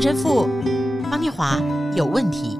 陈神父，方念华有问题。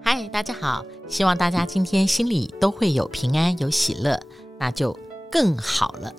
嗨，大家好，希望大家今天心里都会有平安、有喜乐，那就更好了。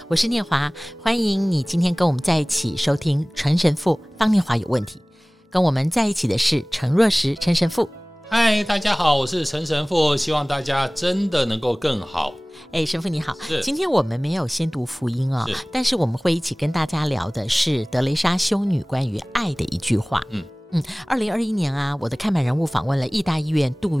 我是念华，欢迎你今天跟我们在一起收听陈神父方念华有问题。跟我们在一起的是陈若石陈神父。嗨，大家好，我是陈神父，希望大家真的能够更好。哎，神父你好，今天我们没有先读福音哦，但是我们会一起跟大家聊的是德雷莎修女关于爱的一句话。嗯嗯，二零二一年啊，我的看板人物访问了义大医院杜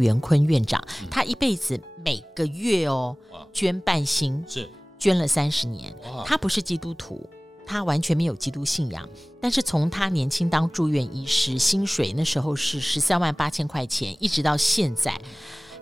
元坤院长，嗯、他一辈子每个月哦捐半薪，是捐了三十年，他不是基督徒。他完全没有基督信仰，但是从他年轻当住院医师，薪水那时候是十三万八千块钱，一直到现在，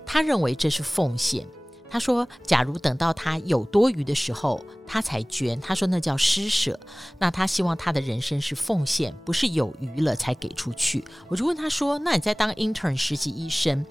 他认为这是奉献。他说：“假如等到他有多余的时候，他才捐。”他说：“那叫施舍。”那他希望他的人生是奉献，不是有余了才给出去。我就问他说：“那你在当 intern 实习医生？”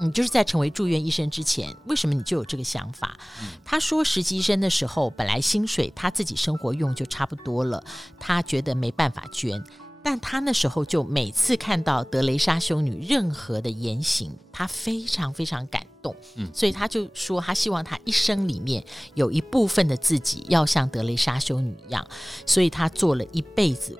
你就是在成为住院医生之前，为什么你就有这个想法？嗯、他说，实习医生的时候，本来薪水他自己生活用就差不多了，他觉得没办法捐。但他那时候就每次看到德雷莎修女任何的言行，他非常非常感动。嗯，所以他就说，他希望他一生里面有一部分的自己要像德雷莎修女一样，所以他做了一辈子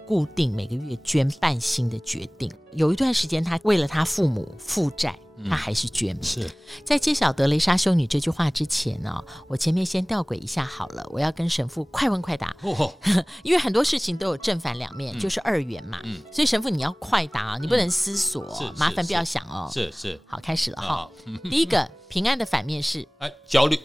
固定每个月捐半薪的决定。有一段时间，他为了他父母负债。他还是捐。是在揭晓德雷莎修女这句话之前呢、哦，我前面先吊诡一下好了。我要跟神父快问快答，哦、因为很多事情都有正反两面，嗯、就是二元嘛。嗯、所以神父你要快答，你不能思索，嗯、麻烦不要想哦。是是，好，开始了哈。第一个，平安的反面是 哎焦虑，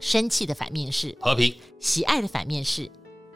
生气的反面是和平，喜爱的反面是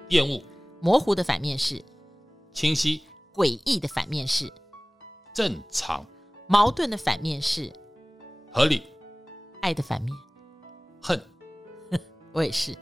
厌恶，模糊的反面是清晰，诡异的反面是正常，矛盾的反面是。合理，爱的反面，恨。我也是。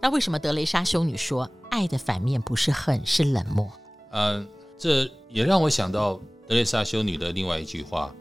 那为什么德雷莎修女说爱的反面不是恨，是冷漠？嗯、呃，这也让我想到德雷莎修女的另外一句话：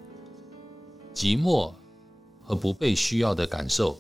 寂寞和不被需要的感受，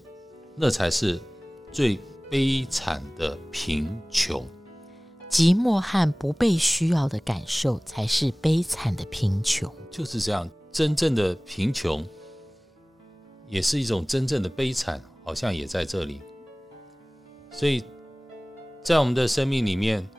那才是最悲惨的贫穷。寂寞和不被需要的感受，才是悲惨的贫穷。就是这样，真正的贫穷。也是一种真正的悲惨，好像也在这里。所以，在我们的生命里面，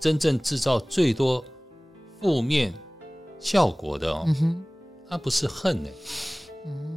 真正制造最多负面效果的哦，它不是恨呢？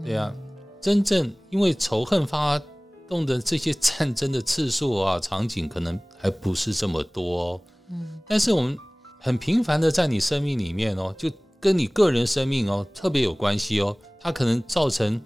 对啊，真正因为仇恨发动的这些战争的次数啊，场景可能还不是这么多哦。嗯，但是我们很频繁的在你生命里面哦，就跟你个人生命哦特别有关系哦。它可能造成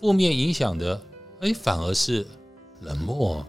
负面影响的，哎，反而是冷漠。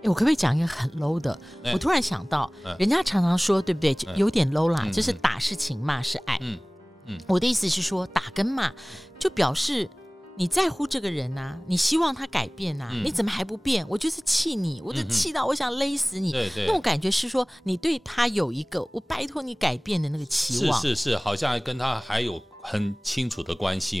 哎，我可不可以讲一个很 low 的？我突然想到，人家常常说，对不对？有点 low 啦，就是打是情，骂是爱。嗯嗯，我的意思是说，打跟骂就表示。你在乎这个人呐、啊，你希望他改变呐、啊，嗯、你怎么还不变？我就是气你，我就气到我想勒死你。对对，那种感觉是说，你对他有一个我拜托你改变的那个期望。是是是，好像跟他还有很清楚的关系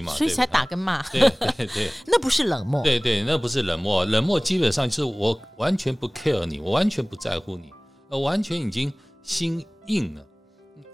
嘛，所以才打跟骂。对对对，那不是冷漠。对对，那不是冷漠，冷漠基本上就是我完全不 care 你，我完全不在乎你，我完全已经心硬了，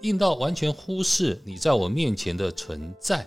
硬到完全忽视你在我面前的存在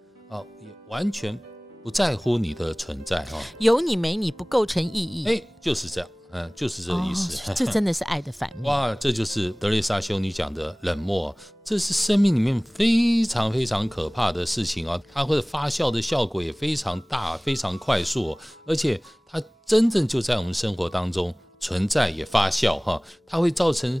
啊，也完全。不在乎你的存在哈，有你没你不构成意义。哎，就是这样，嗯，就是这个意思。哦，这真的是爱的反面。哇，这就是德雷莎修女讲的冷漠，这是生命里面非常非常可怕的事情啊！它会发酵的效果也非常大，非常快速，而且它真正就在我们生活当中存在也发酵哈。它会造成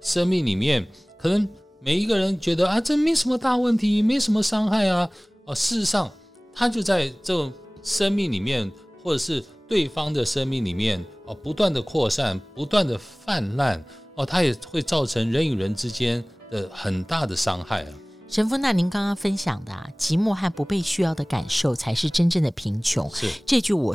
生命里面可能每一个人觉得啊，这没什么大问题，没什么伤害啊，啊，事实上。他就在这种生命里面，或者是对方的生命里面哦，不断的扩散，不断的泛滥哦，它也会造成人与人之间的很大的伤害啊。神父，那您刚刚分享的啊，寂寞和不被需要的感受才是真正的贫穷。是这句我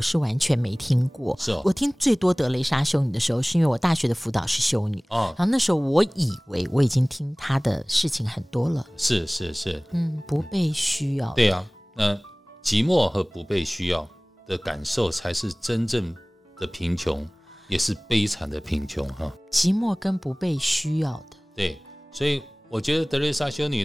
是完全没听过。是哦，我听最多德雷莎修女的时候，是因为我大学的辅导是修女哦，然后那时候我以为我已经听她的事情很多了。是是是，嗯，不被需要。对啊，那寂寞和不被需要的感受才是真正的贫穷，也是悲惨的贫穷哈。寂寞跟不被需要的。对，所以。我觉得德瑞莎修女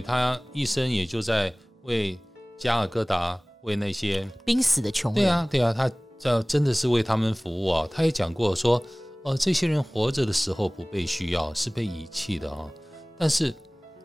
她一生也就在为加尔各答，为那些濒死的穷人。对啊，对啊，她这真的是为他们服务啊。她也讲过说，哦、呃，这些人活着的时候不被需要，是被遗弃的啊。但是，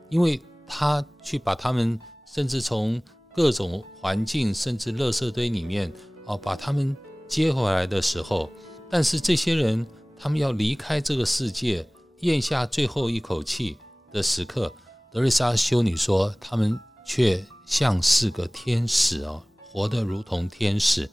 因为她去把他们，甚至从各种环境，甚至垃圾堆里面啊，把他们接回来的时候，但是这些人他们要离开这个世界，咽下最后一口气。的时刻，德瑞莎修女说，他们却像是个天使啊，活得如同天使。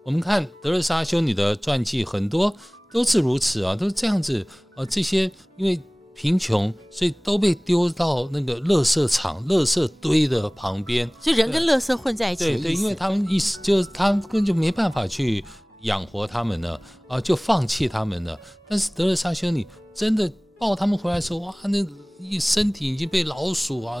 我们看德瑞莎修女的传记，很多都是如此啊，都是这样子啊。这些因为贫穷，所以都被丢到那个垃圾场、垃圾堆的旁边，所以人跟垃圾混在一起。对对，因为他们意思就是他们根本就没办法去养活他们了啊，就放弃他们了。但是德勒莎修女真的抱他们回来的时候，哇，那。一身体已经被老鼠啊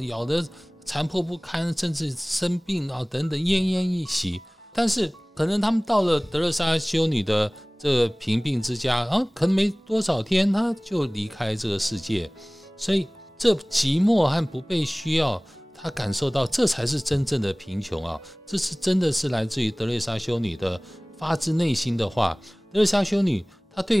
咬得残破不堪，甚至生病啊等等奄奄一息。但是可能他们到了德勒莎修女的这个贫病之家，啊，可能没多少天他就离开这个世界。所以这寂寞和不被需要，他感受到这才是真正的贫穷啊！这是真的是来自于德瑞莎修女的发自内心的话。德瑞莎修女她对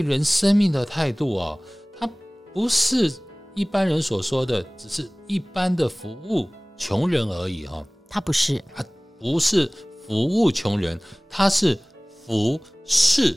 人生命的态度啊，她不是。一般人所说的只是一般的服务穷人而已哈，她不是，她不是服务穷人，她是服侍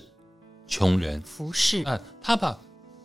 穷人，服侍啊，他把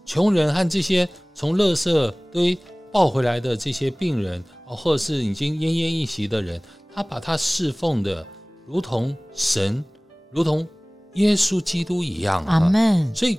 穷人和这些从垃圾堆抱回来的这些病人啊，或者是已经奄奄一息的人，他把他侍奉的如同神，如同耶稣基督一样，阿门。所以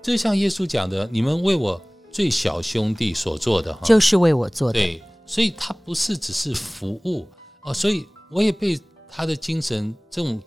就像耶稣讲的，你们为我。最小兄弟所做的，就是为我做的。对，所以他不是只是服务哦，所以我也被他的精神这种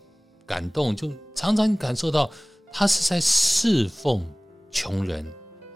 感动，就常常感受到他是在侍奉穷人。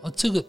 哦，这个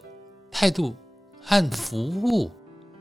态度和服务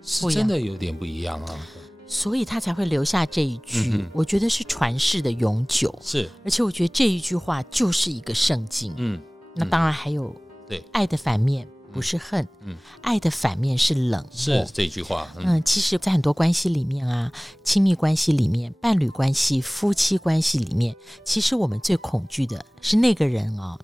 是真的有点不一样啊，所以他才会留下这一句，嗯、我觉得是传世的永久。是，而且我觉得这一句话就是一个圣经。嗯，那当然还有对。爱的反面。不是恨，嗯，爱的反面是冷漠。是这句话。嗯，嗯，其实，在很多关系里面啊，亲密关系里面，伴侣关系、夫妻关系里面，其实我们最恐惧的是那个人哦，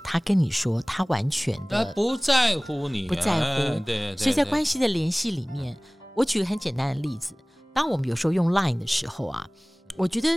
他跟你说他完全的不在乎你，不在乎。对，所以在关系的联系里面，我举个很简单的例子，当我们有时候用 Line 的时候啊，我觉得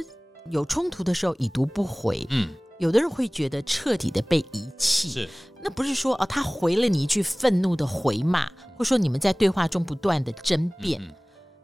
有冲突的时候已读不回，嗯，有的人会觉得彻底的被遗弃。是。那不是说哦，他回了你一句愤怒的回骂，或者说你们在对话中不断的争辩，嗯嗯、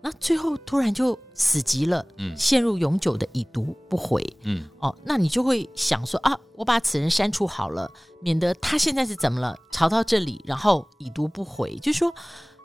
那最后突然就死机了，嗯，陷入永久的已读不回，嗯，哦，那你就会想说啊，我把此人删除好了，免得他现在是怎么了，吵到这里，然后已读不回，就是说，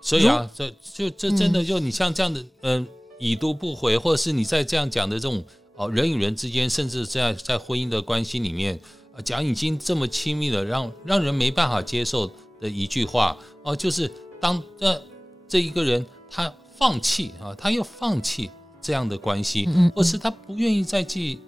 所以啊，这就这真的就你像这样的，嗯、呃，已读不回，或者是你在这样讲的这种哦，人与人之间，甚至在在婚姻的关系里面。讲已经这么亲密了，让让人没办法接受的一句话哦，就是当这这一个人他放弃啊，他要放弃这样的关系，或是他不愿意再继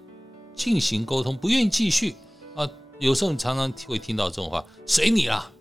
进行沟通，不愿意继续啊。有时候你常常会听到这种话：“随你了，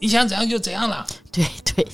你想怎样就怎样了。”对对，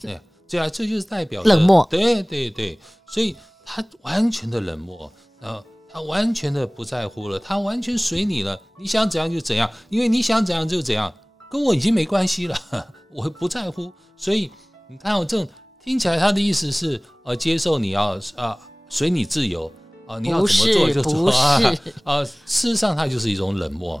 对对啊，这就是代表冷漠。对对对，所以他完全的冷漠呃。他完全的不在乎了，他完全随你了，你想怎样就怎样，因为你想怎样就怎样，跟我已经没关系了，我不在乎。所以你看我这种听起来，他的意思是呃，接受你要啊，随你自由啊，你要怎么做就做啊啊。事实上，他就是一种冷漠，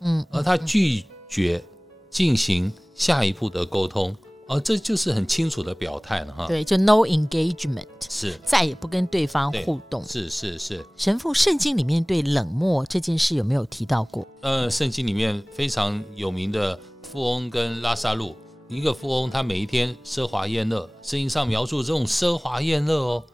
嗯，而他拒绝进行下一步的沟通。哦，这就是很清楚的表态了哈。对，就 no engagement，是再也不跟对方互动。是是是。神父，圣经里面对冷漠这件事有没有提到过？呃，圣经里面非常有名的富翁跟拉撒路，一个富翁他每一天奢华宴乐，圣经上描述这种奢华宴乐哦，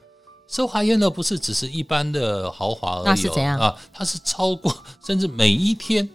奢华宴乐不是只是一般的豪华而已，那是怎样啊？它是超过，甚至每一天。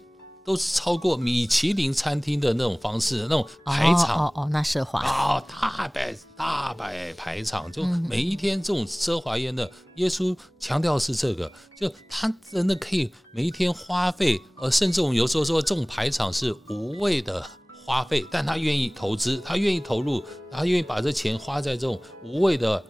都是超过米其林餐厅的那种方式，那种排场哦哦，哦，那奢华啊，大摆大摆排场，就每一天这种奢华宴的，耶稣强调是这个，就他真的可以每一天花费，呃，甚至我们有时候说这种排场是无谓的花费，但他愿意投资，他愿意投入，他愿意把这钱花在这种无谓的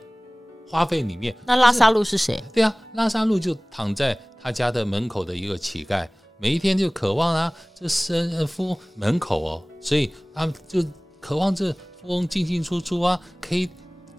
花费里面。那拉撒路是谁？对啊，拉撒路就躺在他家的门口的一个乞丐。每一天就渴望啊，这生富翁门口哦，所以他就渴望这富翁进进出出啊，可以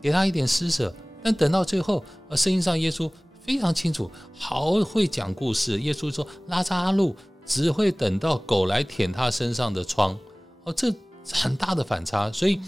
给他一点施舍。但等到最后，呃，圣经上耶稣非常清楚，好会讲故事。耶稣说，拉撒路只会等到狗来舔他身上的疮，哦，这很大的反差。所以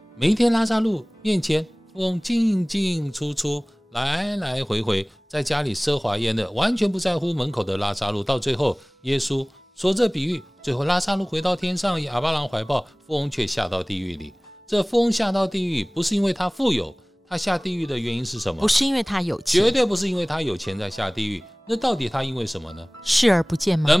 每一天拉扎路面前，富翁进进出出。来来回回在家里奢华宴乐，完全不在乎门口的拉撒路。到最后，耶稣说这比喻，最后拉撒路回到天上，亚巴郎怀抱，富翁却下到地狱里。这富翁下到地狱，不是因为他富有，他下地狱的原因是什么？不是因为他有钱，绝对不是因为他有钱在下地狱。那到底他因为什么呢？视而不见吗？冷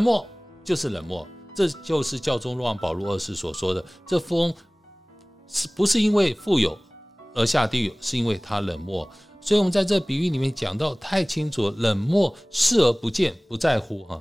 漠就是冷漠，这就是教宗若望保禄二世所说的。这富翁是不是因为富有而下地狱？是因为他冷漠。所以，我们在这比喻里面讲到太清楚，冷漠、视而不见、不在乎哈。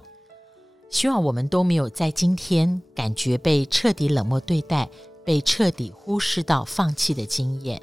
希望我们都没有在今天感觉被彻底冷漠对待、被彻底忽视到放弃的经验。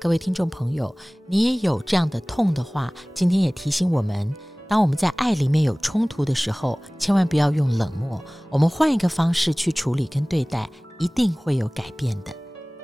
各位听众朋友，你也有这样的痛的话，今天也提醒我们：当我们在爱里面有冲突的时候，千万不要用冷漠，我们换一个方式去处理跟对待，一定会有改变的。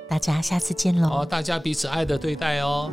大家下次见喽！好，大家彼此爱的对待哦。